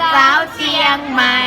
สาวเชียงใหม่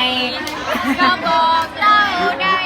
ก็บอกเล่าได้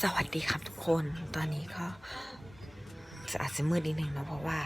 สวัสดีครับทุกคน ตอนนี้ก็จะอาจจะมืดนิดนึงนะเพราะว่า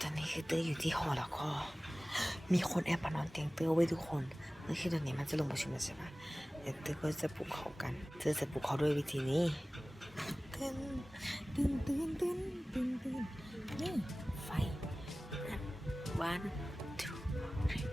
ตอนนี้คือเต้ยอยู่ที่หอแล้วก็ มีคนแอบมานอนเตียงเต้ยไว้ทุกคนนั่นคือตอนนี้มันจะลงประชุมแล้วใช่ปะเดี๋ยวเต้ยก็จะปลุกเขากัน เต้ยจะปลุกเขาด้วยวิธีนี้ ตื่นตื่นตื่นตื่นตื่นนี่ไฟวัน two three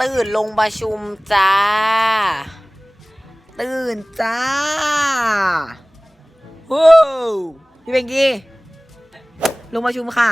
ตื่นลงประชุมจ้า ตื่นจ้าว้วพี่เบงกี้ลงประชุมค่ะ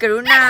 กรุณา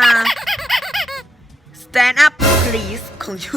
stand up please ของชู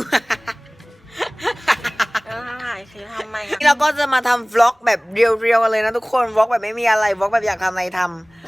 คือทำไมเราก็จะมาทำวล็อกแบบเรียวๆกันเลยนะทุกคนวล็อกแบบไม่มีอะไรวล็อกแบบอยากทำอะไรท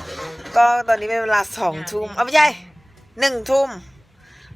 ำก็ตอนนี้เป็นเวลาสองทุ่มเอาไม่ใช่หนึ่งทุ่ม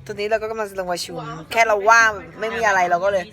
ตอนนี้เราก็กำลังจะลงประชุม แค่เราว่างแบบไม่มีอะไรเราก็เลย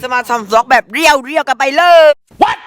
จะมาทำวล็อกแบบเรียวเรียวๆกันไปเลย What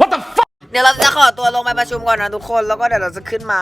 What the fuck เดี๋ยวเราจะขอตัวลงไปประชุมก่อนนะทุกคนแล้วก็เดี๋ยวเราจะขึ้นมา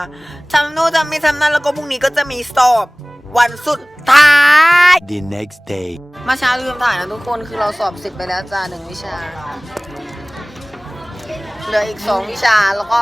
ทำนู่นทำนี่ทำนั่นแล้วก็พรุ่งนี้ก็จะมีสอบวันสุดท้าย The next day. มาเช้าลืมถ่ายนะทุกคนคือเราสอบเสร็จไปแล้วจ้าหนึ่งวิชา เหลืออีกสองวิชาแล้วก็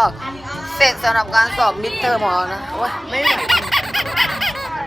เสร็จสำหรับการสอบมิดเทอมของเรานะโอ๊ยไม่ไหว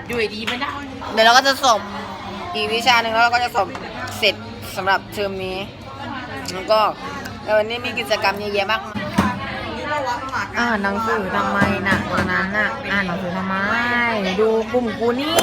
อยู่ดีไม่ได้เดี๋ยวเราก็จะสอบอีกวิชาหนึ่งแล้วเราก็จะสอบเสร็จสำหรับเทอมนี้ แล้วก็เออนี่มีกิจกรรมเยอะแยะมากมายอ่านหนังสือทำไมน่ะตอนนั้นน่ะ อ่านหนังสือทำไม ดูกลุ่มกูนี่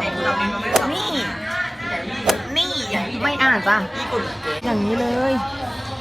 นี่นี่ ไม่อ่านจ้ะอย่างนี้เลย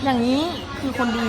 อย่างนี้คือคนดี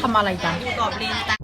ทำอะไรจ้ะ กรอบลีนตา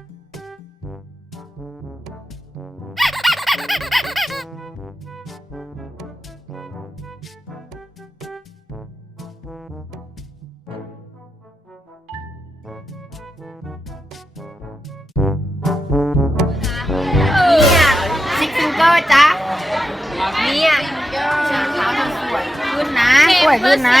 สวยขึ้นนะ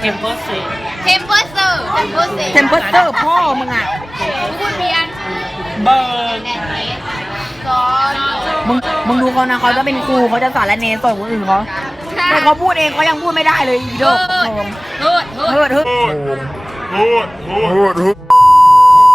เทมเพอร์เซเทมเปอร์เซอร์เทมเปอร์เซอร์เทมเพอร์เตอร์พ่อมึงอะ พูดเพียนเบิร์นสอนมึงมึงดูเขานะเขาจะเป็นครูเขาจะสอนและเนสอนคนอื่นเขาแต่เขาพูดเองเขายังพูดไม่ได้เลยอีโดกโงเฮิดเฮิดเฮิร์ดเฮิร์ด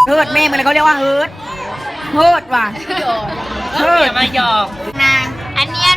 เฮิร์ดแม่มึงเลยเขาเรียกว่าเฮิร์ดเฮิร์ดว่ะเฮ้ยอย่ามาหยอกนางอันเนี้ย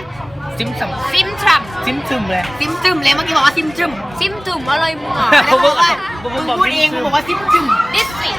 ซิมสัมซิมทรัมซิมซึมเลยซิมจึมเลยเมื่อกี้บอกว่าซิมจึมซิมจุ่มอะไรมึงอะแล้วบอกว่ามึงพูดเองมึงบอกว่าซิมจึมดิสซี่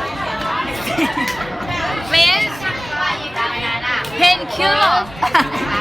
เฟสเพนคิลเลอร์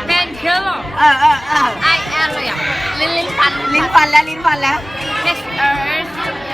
เพนคิลเลอร์เออเออเออไอแอลเลยอะลิ้นลิ้นฟันลิ้นฟันแล้วลิ้นฟันแล้วเฮสเอิร์ธ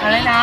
อะไรนะ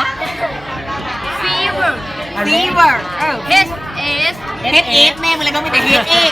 ฟีเวอร์ฟีเวอร์เออเฮสเอสเฮดเอฟแม่มึงเลยก็มีแต่เฮดเอก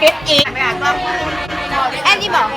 เฮดเอกไม่อ่านว่าแอนนี่บอก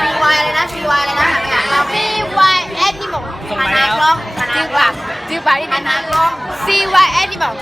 ซีวายเลยนะซีวายเลยนะหันไปหาเราซีวายแอนนี่บอกส่งมาแล้วจืบปากจืบปากที่เป็นกล้องซีวายแอนนี่บอก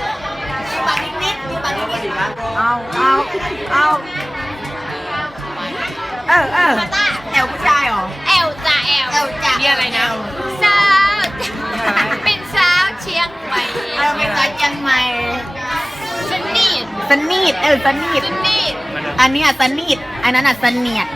ซีวายนิดนิดซีวายนิดนิดเอาเอาเอาเออเออ สนีดเออสนีดสนิทอันนี้อะสนีด อันนั้นอะสเนียด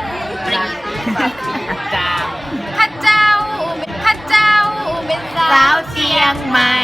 จามพระเจ้าพระเจ้าเป็นสาสาววเชียงใหม่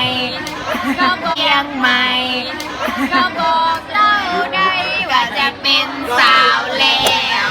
เชียงใหม่ก็บอกเล่าได้ว่าจะเป็นสาวแล้ว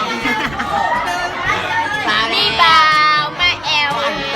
นี่บ่าวมาแอล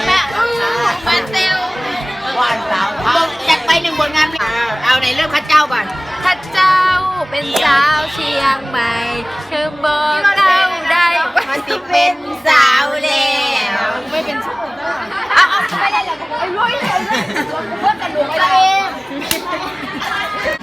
มาอู้มาเซลวันสาวจัดไปหนึ่งผลงานเพลงเอาในเรื่องพระเจ้าก่อน พระเจ้า เป็นสาวเชียงใหม่เธอบอกเล่าได้ว่ามันสิเป็นสาวแล้วไม่เป็นสาวเอาเอาไม่ได้เลยไอ้ร้อยเลยเพื่อนกันหลวงไปเอง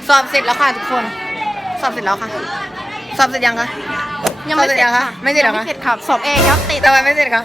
สอบเสร็จแล้วค่ะทุกคน สอบเสร็จแล้วค่ะ สอบเสร็จยังคะยังไม่เสร็จสอบคะไม่เสร็จเหรอไม่คะเสร็จครับสอบเองครับติดทำไมไม่เสร็จคะ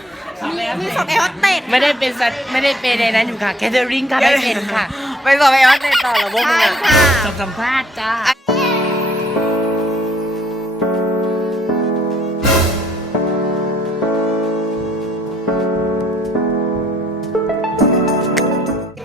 มีสอบแอร์โฮสเตสไม่ได้เป็นสัตว์ไม่ได้เป็นในนั้นอยู่ค่ะแคทเธอริงค่ะไม่เป็นค่ะ ไปสอบแอร์โฮสเตสต่อเหรอพวกมึงใช่อะค่ะสอบสัมภาษณ์จ้า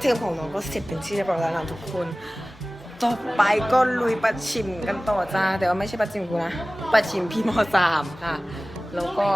เทอมของน้องก็เสร็จเป็นที่เรียบร้อยแล้วนะทุกคน ต่อไปก็ลุยปัดชิมกันต่อจ้า แต่ว่าไม่ใช่ปัดชิมกูนะ ปัดชิมพี่มสามค่ะ แล้วก็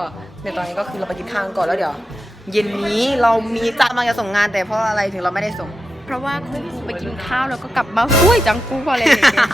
ในตอนนี้ก็คือเราไปกินข้าวกันก่อนแล้วเดี๋ยว เย็นนี้เรามีจ้ากำลังจะส่งงานแต่เพราะอะไรถึงเราไม่ได้ส่ง เพราะว่าครูไปกินข้าวแล้วก็กลับบ้านอุ้ยจังกูพอเลยเนี่ย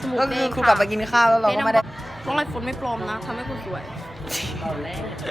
จมูก็คือครูกลับไปกินข้าวแล้วเราก็ไม่ได้ต้องไรฝนไม่ปลอมนะทำให้คุณสวย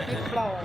ไม่ปลอม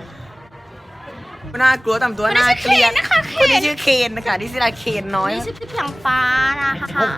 น่ากลัวต่ำตัวคนนี้น่าชื่อเกลียดเคนนะคะเคนคนนี้ชื่อเคนนะคะที่ศิลาเคนน้อยนี่ชื่อพี่เพียงฟ้านะคะ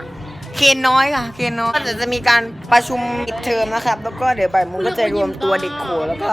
เคนน้อยค่ะ เคนน้อยแต่จะมีการประชุมปิดเทอมนะครับแล้วก็เดี๋ยวบ่ายโมงก็จะรวมตัวเด็กโขแล้วก็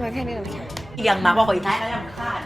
มาแค่นี้เลยยังมาบอกอีกท้ายแล้วยังคาด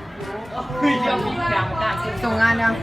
ส่งงานยัง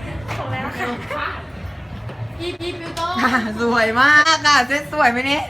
พี่พี่ฟิวโต้ค่ะสวยมากค่ะเซ็ตสวยไหมเนี่ย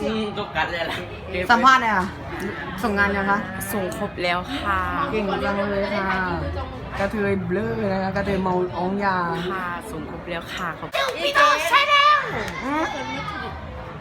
อืมตกกันเลยล่ะสัมภาษณ์เลยค่ะ ส่งงานยังคะ ส่งครบแล้วค่ะ เก่งจังเลยค่ะกระเทยเบลอนะคะกระเทยเมาอ้องยาค่ะ ส่งครบแล้วค่ะขอบ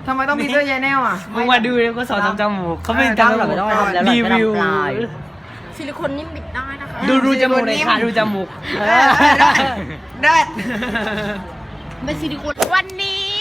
ทำไมต้องมีเสื้อยายแนวอะมึงมาดูเลยก็สอนทำจมูกเขาไม่เออทำหรอกทำจมูกรีวิวซิลิโคนนิ่มบิดได้นะคะ ดูดูจมูกเลยค่ะดูจมูกเออได้ได้เป็นซิลิโคนวันนี้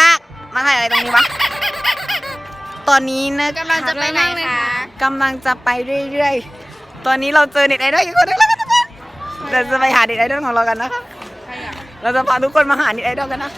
มาก มาถ่ายอะไรตรงนี้วะ ตอนนี้นะกำลังจะไปไหนคะกำลังจะไปเรื่อยๆ ตอนนี้เราเจอเน็ตไอดอลอีกคนนึงแล้วกันนะคะเดี๋ยวจะไปหาเน็ตไอดอลของเรากันนะคะเราจะพาทุกคนมาหาเน็ตไอดอลกันนะ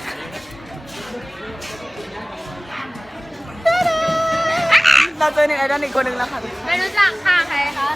เราเจอเน็ตไอดอลอีกคนนึงแล้วค่ะไม่รู้จักค่ะใครคะ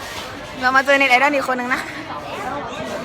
เรามาเจอเน็ตไอดอลอีกคนนึงนะ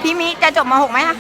พี่มิจะจบม .6 ไหมคะ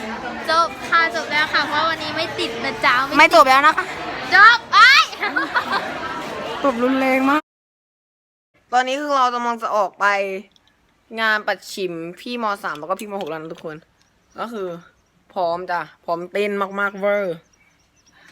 จบค่ะจบแล้วค่ะเพราะวันนี้ไม่ติดนะจ๊ะไม่จบแล้วนะคะ จบไอ้ยจบรุนแรงมาก ตอนนี้คือเรากำลังจะออกไปงานปัดชิมพี่มสามแล้วก็พี่มหกแล้วนะทุกคน ก็คือ พร้อมจ้ะ พร้อมเต้นมากๆเวอร์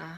ค่ะ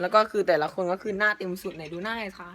แล้วก็คือแต่ละคนก็คือหน้าเต็มสุดไหนดูหน้าเลยค่ะ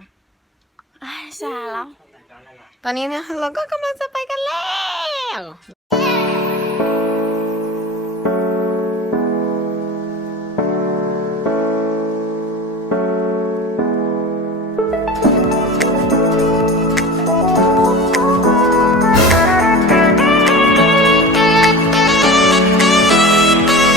ชาแล้ว ตอนนี้เนี่ยเราก็กำลังจะไปกันแล้ว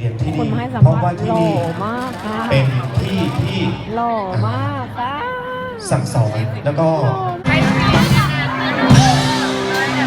เรียนที่นี่เพราะว่าที่นี่เป็นที่ที่หล่อมากค่ะสั่งสอนแล้วก็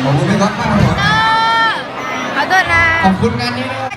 ขอบคุณพี่ก๊อฟมากครับขอโทษนะขอบคุณงานนี้ด้วยค่ะ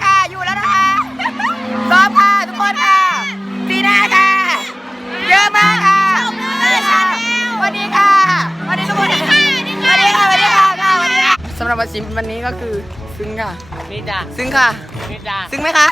ดีค่ะสำหรับวันชิมวันนี้ก็คือซึ้งค่ะ นี่จ้ะซึ้งค่ะ นี่จ้ะซึ้งไหมคะ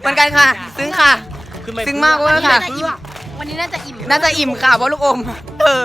เหมือนกันค่ะ ซึ้งค่ะคือไม่ซึ้งมากเวอร์ค่ะ วันนี้น่าจะอิ่ม น่าจะอิ่มค่ะเพราะลูกอม เออ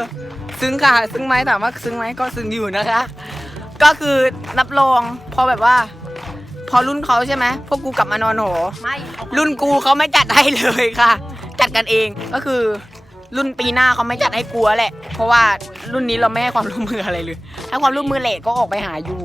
ซึ้งค่ะ ซึ้งไหมถามว่าซึ้งไหมก็ซึ้งอยู่นะคะ ก็คือรับรองพอแบบว่า พอรุ่นเขาใช่ไหมพวกกูกลับมานอนหอไม่เอารุ่นกูเขาไม่จัดให้เลยค่ะ จัดกันเองก็คือ รุ่นปีหน้าเขาไม่จัดให้กลัวแหละ เพราะว่ารุ่นนี้เราไม่ให้ความร่วมมืออะไรเลย ให้ความร่วมมือเลทก็ออกไปหาอยู่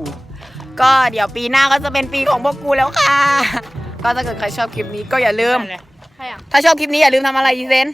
ก็เดี๋ยวปีหน้าก็จะเป็นปีของพวกกูแล้วค่ะ ก็ถ้าเกิดใครชอบคลิปนี้ก็อย่าลืม ใครอะ ถ้าชอบคลิปนี้อย่าลืมทำอะไรอีเซน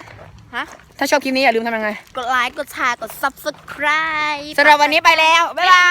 ฮะ ถ้าชอบคลิปนี้อย่าลืมทำยังไงกดไลค์ กดแชร์ กด subscribe สำหรับวันนี้ไปแล้ว บ๊ายบา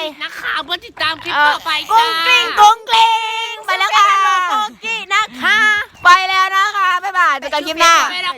ยนักข่าวเพื่อติดตามคลิปเอ่อต่อไปกุ้จ้างกลิ้งกุ้งกลิ้งไปแล้วค่ะกุ้งกลิ้งนะคะ ไปแล้วนะคะ บ๊ายบายเจอกันคลิปหน้าไม่ได้